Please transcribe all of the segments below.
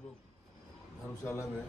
धर्मशाला में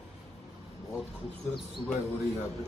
बहुत खूबसूरत सुबह हो रही है यहाँ पे।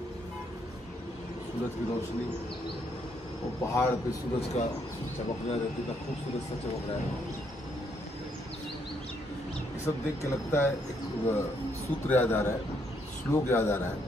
सूरज की रोशनी और पहाड़ पे सूरज का चमकना है खूबसूरत सा चमक रहा है। ये सब देख के लगता है एक सूत्र याद आ रहा है, श्लोक याद आ रहा है।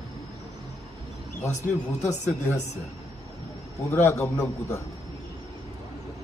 भस्मीभूत से देहस्य पुनरागमनम कुतः।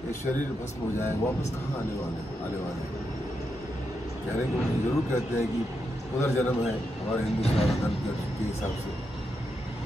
ये शरीर भस्म हो जाए वापस कहाँ आने वाले आने वाले हैं? कहने को ज़रूर कहते हैं कि पुनर्जन्म है, हमारे हिंदू धर्म के हिसाब से।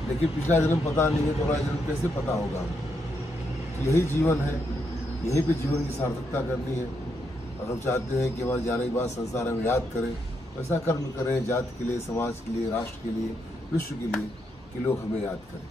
लेकिन पिछला जन्म पता नहीं है तो हमारा जन्म कैसे पता होगा? तो यही जीवन है, यहीं पे जीवन की सार्थकता करनी है। और हम चाहते हैं कि हमारे जाने के बाद संसार हमें याद करें ऐसा कर्म करें जाति के लिए, समाज के लिए, राष्ट्र के लिए, विश्व के लिए, कि लोग हमें याद करें।